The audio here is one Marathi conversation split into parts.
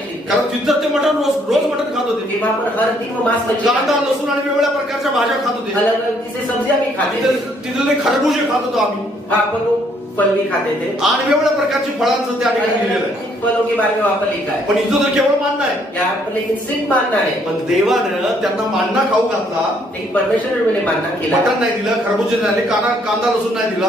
कारण तिथं ते मटण रोज रोज मटण खात होते. कि वहाँ पर हर दिन वो मांस मछली कांदा लसूण आणि वेगवेगळ्या प्रकारच्या भाज्या खात होते. अलग अलग किसी सब्जियां भी खाते थे तिथं तिथले खरबुजे खात होतो आम्ही. वहाँ पर वो फल भी खाते थे आणि वेगवेगळ्या प्रकारची फळांचं त्या ठिकाणी लिहिलेलं आहे. अलग-अलग फलों के बारे में वहाँ पर लिखा है पण इथं तर केवळ मानणं आहे. यहाँ पर लेकिन सिर्फ मानना है पण देवानं त्यांना मांडणा खाऊ घातला. लेकिन परमेश्वर ने मैंने मानना केला. मटण नाही दिलं खरबुजे नाही दिले कांदा कांदा लसूण नाही दिला.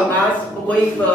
मांस कोई अ,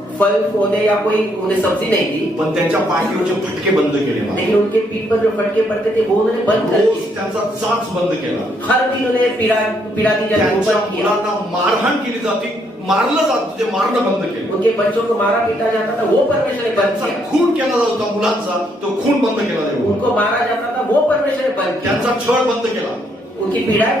फल पौधे या कोई उन्हें सब्जी नहीं दी। पण त्यांच्या पाठीवरचे फटके बंद केले मला. लेकिन उनके पीठ पर जो फटके पड़ते थे वो उन्होंने बंद कर रोज दिए। त्यांचा चाच बंद केला. हर दिन उन्हें पीड़ा पीड़ा दी जाती त्यांच्या ऊपर किया। मुलांना मारहाण केली जाते मारलं जात ते मारणं बंद केलं. उनके बच्चों को मारा पीटा जाता था वो परमेश्वर ने बंद त्यांचा किया। खून केला जात होता मुलांचा तो खून बंद केला देव उनको मारा जाता था वो परमेश्वर ने बंद किया। त्यांचा छळ बंद केला. उनकी पीड़ाएं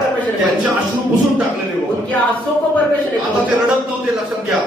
परमेश्वर ने बंद त्यांचे अश्रू पुसून टाकले की। देव उनके आंसू को परमेश्वर ने आता ते। रडत नव्हते लक्षात घ्या.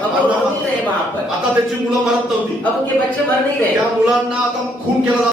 आता त्याची मुलं मरत नव्हती. अब उनके बच्चे मर नहीं रहे त्या मुलांना आता खून केला